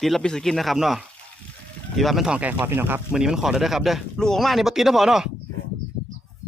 ติดรับพิสกินนะครับเนาะที่ว่ามันทองไก่ขอดพี่น้องครับมือนี้มันขอดแล้วเด้อครับเด้อลูกออกมานี่บ่ติดนะพ่อเนาะ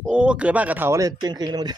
โอ้เกิดบ้านกระเถาเลยเก่งคืนเลยมึง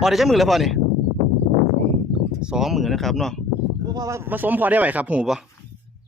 พอได้ใช้มือแล้วพอนี่สองมือนะครับเนาะพ่อว่าผสมพอได้ไหวครับหูป่ะ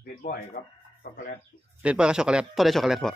เด็ดบ่อยครับช็อกโกแลตเด็ดเปิดกับช็อกโกแลตต้นได้ช็อกโกแลตพอ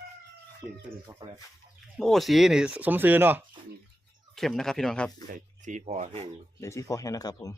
นี่เป็นช็อกโกแลตโอ้สีนี่สมซื้อเนาะเข้มนะครับพี่น้องครับได้สีพอแห้งเดี๋ยวสีฟอแห้งนะครับผม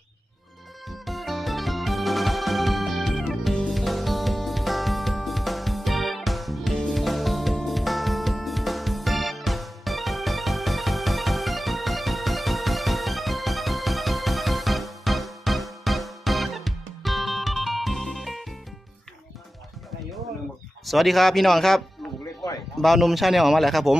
สวัสดีครับพี่น้องครับลูกเล็กบ่อยบ่าวหนุ่มชาแนลออกมาแล้วครับผม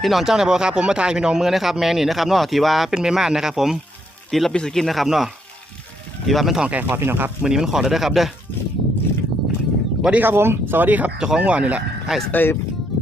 พี่น้องเจ้าไหนบอกครับผมมาถ่ายพี่น้องเมืองนะครับแม่นี่นะครับเนาะที่ว่าเป็นแม่ม่านนะครับ ผมติดรับบิสกินนะครับเนาะที่ว่ามันทองไก่ขอดพี่น้องครับมือนี้มันขอดแล้วเด้อครับเด้อสวัสดีครับผม สวัสดีครับเจ้าของหัวนี่แหละไอ้ไอ้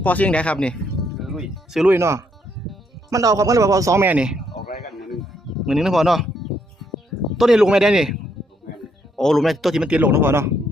พ่อเสียงไหนครับนี่ลุยซื้อลุยเนาะมันเอาความกันเลยว่าพอสองแม่นี่ออกไรกันนิดนึงมือนี้นะพอเนาะตัวนี้ลูกแม่ได้นี่ลูกแม่นโอ้ลูกแม่ตัวที่มันติดโลกนะพอเนาะติ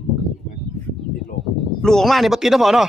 ดโลูกออกมานี่บ่ติดนะพอเนาะ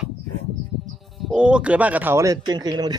โอ้เกิดบ้านกระเถาเลยเก่งคืนเลยมึง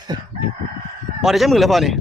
พอได้ใช้มือแล้วพอนี่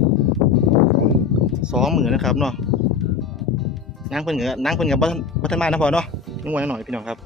สองหมื่นนะครับเนาะนางเพิ่นเงือนั่งเพิ่นเงือบับัตรมานะพอเนาะนุ่งไว้หน่อยพี่น้องครับ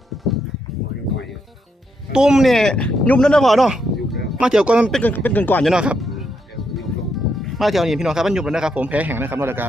ตุ้มเนี่ยยุ่มนั่นนะพอเนาะยุบแมาเที่ยวก่อนมันเป็นเป็นเป็นก่อนอยู่เนาะครับมาเที่ยวนี่พี่น้องครับมันยุ่มแล้วนะครับผมแพ้แห้งนะครับเนาะแล้วก็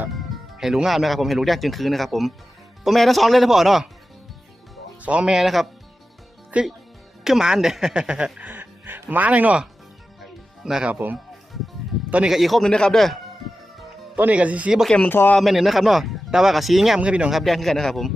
ให้รู้งามนะครับผมให้รู้แดกจึงคืนนะครับผมตัวแม่ทั้งสองเลยนะพอเนาะสองแม่นะครับคือ คือหมานเด้หมานเองเนาะไอ้นะครับผมตัวนี้ก็อีกครบหนึ่งนะครับเด้อตัวนี้ก็สีสีบะเข็มทอแม่นหนึ่งนะครับเนาะแต่ว่าก็สีแง่มครับพี่น้องครับแดงขึ้นกันนะครับ ผม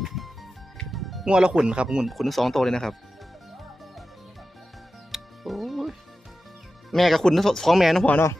งัวละขุนครับขุนขุนทั้งสองตัวเลยนะครับโอ้ยแม่กับขุนทั้งสองแม่นะพอเนาะ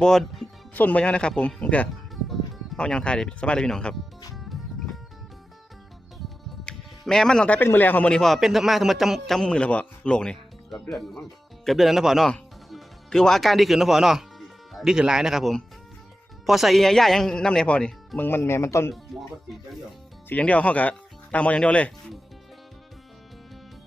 บอส้นบอยังนะครับ ผมโอเคเอายังทายเลยสบายเลยพี่น้องครับ แม่มันตั้งแต่เป็นมือแรงของมือนี้พอเป็นมาทั้งหมดจำจำมือแล้วพอโลกนี่เกับเดือนมั้งเกือบเดือนแล้วนะพอเนาะถือว่าอาการดีขึ้นนะพอเนาะดีขึ้นหลายนะครับผมพอใส่ยายังน้ำในพอนี่มึงมันแม่มันต้นหมอก็ติดอย่างเดียวสีอย่างเดียวห้องกับตามมออย่างเดียวเลย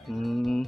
อืม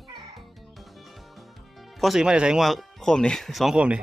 พอซื้อมาได้ใส่งัวโคมนี่สองโคมนี่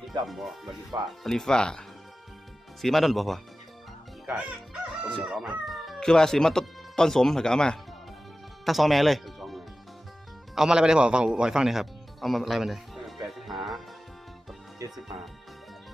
สีดำบ่บันฟ้าอลิฟ้าซื้อมาต้นบ่พอสีไก่ต้องเดี๋ยวเรามาคือว่าซื้อมาต้น ต้นสมแล้วก็เอามาทั้งสองแม่เลยเป็นสองเลยเอามาอะไรไปได้พอฟังบ่อยฟังหน่อยครับ เอามาอะไรมาเลยแปดสิบห้าเจ็ดสิบห้า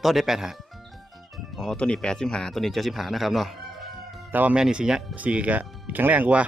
ต้นได้แปดหาอ๋อตัวนี้แปดสิบหาตัวนี้เจ็ดสิบหานะครับเนาะแต่ว่าแม่นี่สีเนี้ยสีกะแข็งแรงกว่า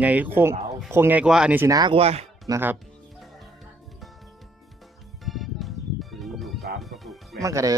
ไงโค้งสาวคงไงกว่าอันนี้สินะกว่านะครับคือลูกสามก็ลูกแรมันก็ได้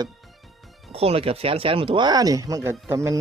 โค้งเลยเกือบแสนแสนหมดตัวนี่ มันก็ทำเป็น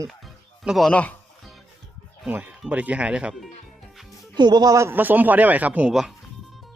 น้ำพอเนาะ โอ้ยบริจีหายเลยครับ หูบ่พอว่าผสมพอได้ไหวครับ หูบ่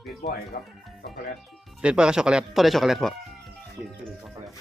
เด็ดบ่อยครับช็อกโกแลตเด็ดเปิดกับช็อกโกแลตต้นได้ช็อกโกแลตพอนี่เป็นช็อกโกแลต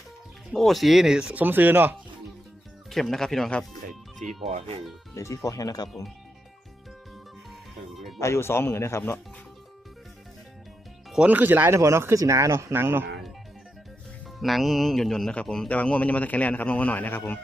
โอ้สีนี่สมซื้อเนาะเข้มนะครับพี่น้องครับได้สีพอแห้งเดี๋ยวสีฟอแฮนนะครับ ผมเด็ดบ่อายุสองหมื่นนะครับเนาะขนคือสีร้ายนะพอเนาะคือสีหนาเนาะหนังเนาะหนังหย่นๆนะครับผมแต่ว่าง่วงมันยังไม่ทันแข็งแรงนะครับน้องว่าหน่อยนะครับผม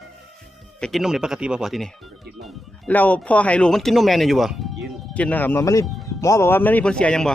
ไปกินนมในปกติบ่พอที่นี่มันจะกินนม แล้วพ่อให้ลูกมันกินนมแม่เนี่ยอยู่บ่กินกินนะครับเนาะมันนี่หมอบอกว่ามันมีผลเสียหยังบ่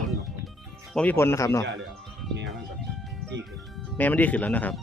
บ่มีผลนะครับเนาะแม่มันก็ดีขึ้นแม่มันดีขึ้นแล้วนะครับ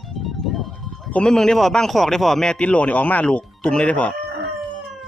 ผมไม่เมืองได้พอบ้างคอกได้พอแม่ติดโลกนี่ออกมาลูกตุ่มเลยได้พอ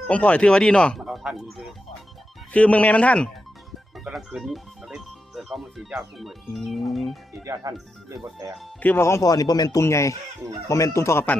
ของพ่อนี่ถือว่าดีเนาะมันเอาท่านนี้คือคือเมืองแม่มันท่านมันกำลังขึ้นก็เลยเดินเข้ามาสีดยาคุ้มเลยอืมสีดยาท่านเลยบ่แตกคือว่าของพ่อนี่บ่แม่นตุ่มใหญ่อืมบ่แม่นตุ่มทอกระปั่น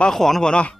บ้าของนะพ่อเนาะแม่น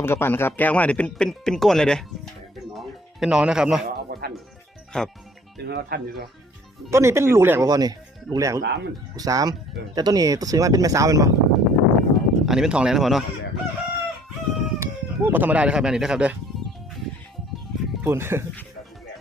ทำกระปั่นครับ แกะออกมานี่เป็นเป็นเป็นก้นเลยเด้เป็นน้องเป็นน้องนะครับเนาะแล้วเอาบ่ท่านครับ เป็นเอาท่านอยู่เนาะต้นนี้เป็นลูกแรกบ่พ่อนี่ลูกแรกน้ำมันลูกสามเออแต่ต้นนี้ต้นซื้อมาเป็นแม่สาวเป็นบ่อันนี้เป็นทองแหลมนะพ่อเนาะเอาแรกโอ้บ่ธรรมดาเลยครับแม่นี่นะครับเด้อพุ่น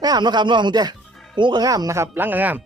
แรกงามเนาะครับเนาะมึงเจ้หูก็งามนะครับหลังก็งาม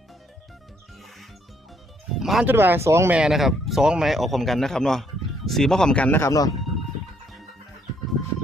มานจุดว่าสองแม่นะครับสองแม่ออกพร้อมกันนะครับเนาะสีมาพร้อมกันนะครับเนาะ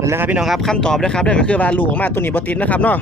นั่นแหละครับพี่น้องครับคำตอบนะครับนั่นก็คือว่าลูกออกมาตัวนี้บติดนะครับเนาะ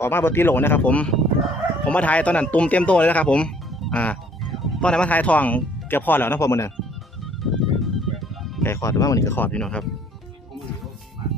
ออกมาบติดโหลนะครับ ผม ผมมาถ่ายตอนนั้นตุ่มเต็มตัวเลยนะครับ ผม อ่า ตอนนั้นมาถ่ายทองเกือบพอดแล้วนะผมมันนั้นไก่ขอดแต่ว่าวันนี้ก็ขอดพี่น้องครับ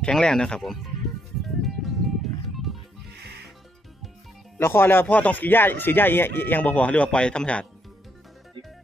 แข็งแรงนะครับ ผม แล้วคลอดแล้วพ่อต้องสีดยาสีดยาอีกอีกอยังบ่พอหรือว่าปล่อยธรรมชาติ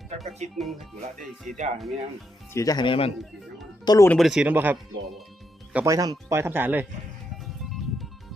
จักก็คิดนึงอยู่ละได้สีจ้าให้แม่นสีดยาให้แม่มันสีจ้ามันตัวลูกนี่บ่ได้สีดมันบ่ครับบ่บ่ ก็ปล่อยทำปล่อยธรรมชาติเลย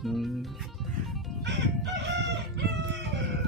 อืม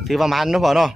ถือว่ามันเนาะพ่อเนาะ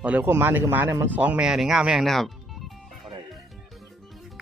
พอเลยความมันนี่คือมันเนี่ยมันสองแม่นี่งามแม่งนะครับบ่ได้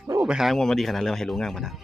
โอ้ไปหางัวมาดีขนาดเลยว่าให้รู้งามขนาด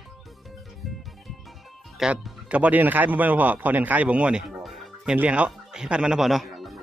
กะกะบ่ได้เน้นขายบ่แม่นบ่พอพอเน้นขายอยู่บ่งัวนี่บ่เห็นเลี้ยงเอาเห็นพันธุ์มันนะพอเนาะกำลัง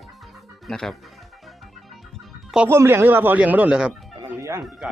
นะครับ พอพ่วมเลี้ยงหรือว่าพอเลี้ยงมาโดนเหรอครับกำลังเลี้ยงพี่ไก่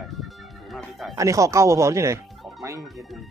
ผมมาพี่ไก่อันนี้ขอเก่าบ่พอหรือยังไงออกไม้เฮ็ดนึง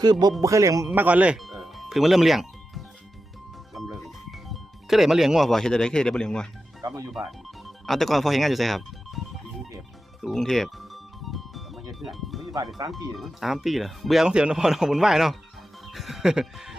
คือบ่บ่เคยเลี้ยงมาก่อนเลยเออเพิ่งมาเริ่มเลี้ยงลำเลิงก็ได้มาเลี้ยงงัวพอเฮ็ดจังได๋คือได้มาเลี้ยงงัวกลับมาอยู่บ้านเอาแต่ก่อนพอเฮ็ดงานอยู่ไสครับที่กรุงเทพอยู่กรุงเทพกลับมาเฮ็ดเพื่อนมาอยู่บ้านได้สามปีแล้วมั้งสามปีแล้วเบื่อของเสียวนะพอเนาะบุญไหวายเนาะ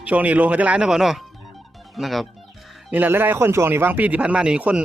ช่วงนี้โลงกันจะร้ายนะพอเนาะนะครับนี่แหละหลายๆคนช่วงนี้วางปีที่ผ่านมานี่คน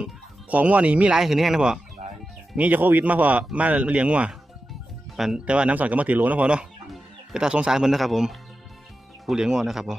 ของงัวนี่มีหลายขึ้นแฮงนะพอหลายมีจะโควิดมาพอมาเลี้ยงงัวปันแต่ว่าน้ำสอนก็มาถือโลนะพอเนาะอืม ไปตาสงสารเพิ่นนะครับ ผมผู้เลี้ยงงัวนะครับผม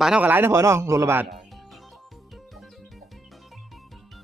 บาทเท่ากับไรนะพอเนาะโลละบาท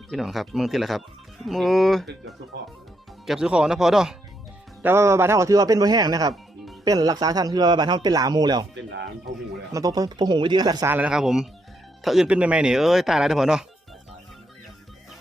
พี่น้องครับมึงที่ละครับโอ้ยคือเกือบทุกข้อเก็บซื้อของนะพอเนาะแต่ว่าบาทเท่ากับถือว่าเป็นบ่แห้งนะครับอืมเป็นรักษาทันคือว่าบาทเท่าเป็นหลาหมูแล้วเป็นหลานพ่อหูแล้วมันพอพอหงวิธีการรักษาแล้วนะครับ ผม ถ้าอื่นเป็นใหม่ๆนี่เอ้ยตายแล้วนะพอเนาะ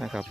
นะครับ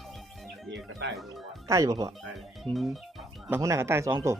เอกก็ใต้ดูว่าตายอยู่บ่พอใต้อืมบางคนน่าก็ตายสองตัว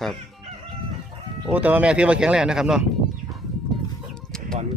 งัวเลี้ยงงัวแม่ท้องเลยครับ โอ้แต่ว่าแม่ถือว่าแข็งแรงนะครับเนาะตอนมัน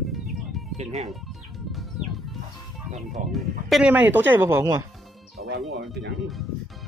เป็นแห้งลำท้องเลยเป็นใหม่ๆนี่ตกใจบ่พอหัวเพราะว่างัวมันเป็นอย่างนี้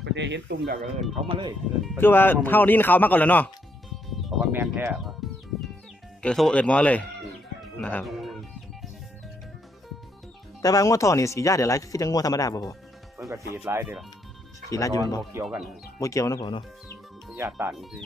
ประเทศเห็นตุ่มแบบเอินเขามาเลยเอิ้นคือว่าเฮานี่เขามาก่อนแล้วเนาะเพราะว่าแมนแท้ว่ะเกิดโซเอิดหมอเลย อืมนะครับ แต่ว่างวดทองนี่สียาเดี๋ยวไรคือจังงวดธรรมดาบ่พอเพิ่นก็สีดหลายเด้ล่ะสีลาอยู่แมันบ่เกี่ยวกันบ่เกี่ยวนะพอเนาะ ญาติต่างสิ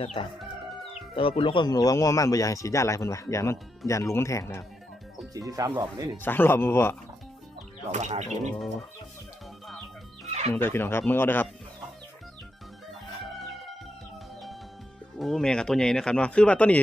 ยาตาแต่ว่าคุณลงคนผมรู้ว่างวดมันบ่อยากให้สียาหลายเพิ่นว่ายานมันยานลุงมันแทงนะครับผมสีที่สามรอบนี่นี่สามรอบบ่พอรอบละห้าโอ้กินมึงเด้อพี่น้องครับมึงเอาเด้อครับโอ้แม่กับตัวใหญ่นะครับเนาะคือว่าตัวนี้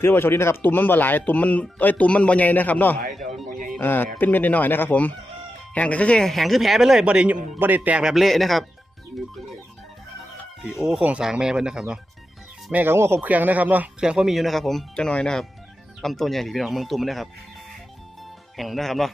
คือว่าโชคดีนะครับตุ่มมันบ่หลายตุ่มมันเอ้ยตุ่มมันบ่ใหญ่นะครับเนาะ หลายแต่มันบ่ใหญ่อ่าเป็นเม็ดน้อยๆนะครับผมแห้งก็คือแห้งคือแผลไปเลยบ่ได้บ่ได้แตกแบบเละนะครับยืดไปเลย พี่โอ้โครงสร้างแม่เพิ่นนะครับเนาะแม่กับงัวครบเครื่องนะครับเนาะเครื่องพอมีอยู่นะครับ ผมจังหน่อยนะครับลำต้นใหญ่ดีพี่น้องเมืองตุ่มนะครับ แห้งนะครับเนาะ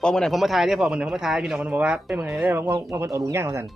พอเมื่อไหร่ผมมาทายได้พอเมื่อไหร่ผมมาทายพี่น้องมันบอกว่าเป็นเมื่อไหร่ได้ว่าว่าว่าเพิ่นเอาลูกย่างเขาสั่น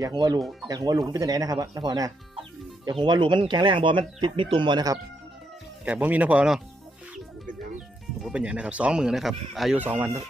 อยากรู้ว่าลูกอยากรู้ว่าลูกมันเป็นจังไดนะครับว่านะพอนะอยากรู้ว่าลูกมันแข็งแรงบ่มันติดมีตุ่มบ่นะครับแต่บ่มีนะพอเนาะมันเนหยังผมเป็นอย่างนะครับสองมือนะครับ อายุสองวันเนาะ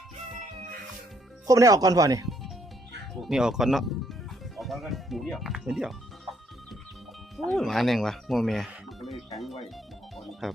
ครบได้ออกก่อนพอนี่นี่ออกก่อนเนาะ ออกมากันหมูเดียวเดี๋ยวเดียวโอ้หมาแน่งวะงัวแม่มันก็เลยแข็งไว้ออกก่อน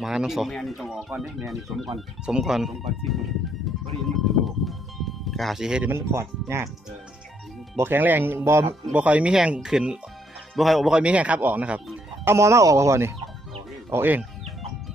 หมาทั้งสองแม่นี่ต้องออกก่อนเด้แม่นี่สมก่อนสมก่อนสมก่อนสิพอดีมันคือลูกกาสิเฮ็ดให้มันขอดยากเออบ่แข็งแรงบ่บ่ค่อยมีแห้งขึ้นบ่ค่อยบ่ค่อยมีแห้งครับออกนะครับ เอามอมาออกบ่พอนี่ออกนี่ออกเอง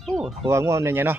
โอ้เพราะว่างัวใหญ่ๆเนาะ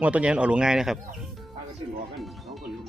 งัวตัวใหญ่มันออกลูกง่ายนะครับก็สิออกกันสองคนลูก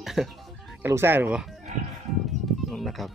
กับลูกไส้หรือเปล่านะครับ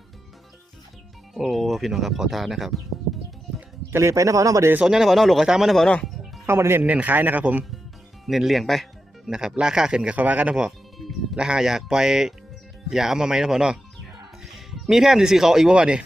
โอ้พี่น้องครับขอทานนะครับกะเลยไปนะพอเนาะบ่ได้สนยังนะพอเนาะลูกกระซังมันนะพอเนาะเฮาบ่ได้เน้นเน้นขายนะครับ ผมเน้นเลี้ยงไปนะครับราคาขึ้นกับเขาว่ากันนะพอราคาอยากปล่อยอยากเอามาใหมนะพอเนาะมีแพนสิสิเขาอีกบ่พอนี่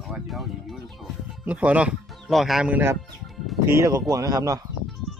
อาว่าที่เราอีกมันะพอเนาะลองหามือนะครับทีแล้วก็กวงนะครับเนาะ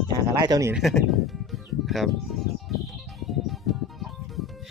อยากกะไล่เจ้าหนี่ครับ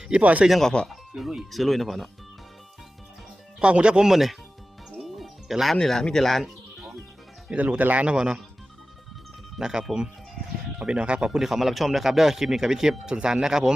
อีปอยซื้อยังก่อนพอคือลุยซื้อลุยนะพอเนาะพอหูจักผมบ่นี่โอ้ แต่ร้านนี่แหละมีแต่ร้านมีแต่ลูแต่ร้านนะพ่อเนาะนะครับผมขอบพี่น้องครับขอบคุณที่เขามารับชมนะครับเด้อคลิปนี้กับวิคลิปสั้นๆนะครับผม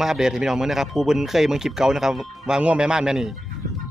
มาอัปเดตให้พี่น้องเมืองนะครับผู้บิ่งเคยเบิ่งคลิปเก่านะครับวางง่วงแม่ม่านแม่นี่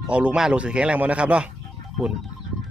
ออกลูกมาลูกสิแข็งแรงบ่นะครับเนาะปุ่น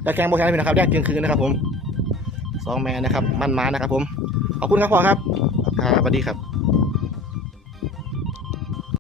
แล้แข็งบ่แข็งพี่น้องครับแยกเที่ยงคืนนะครับผมสองแม่นะครับมันมานะครับผมขอบคุณครับพ่อครับสวัสดีครับ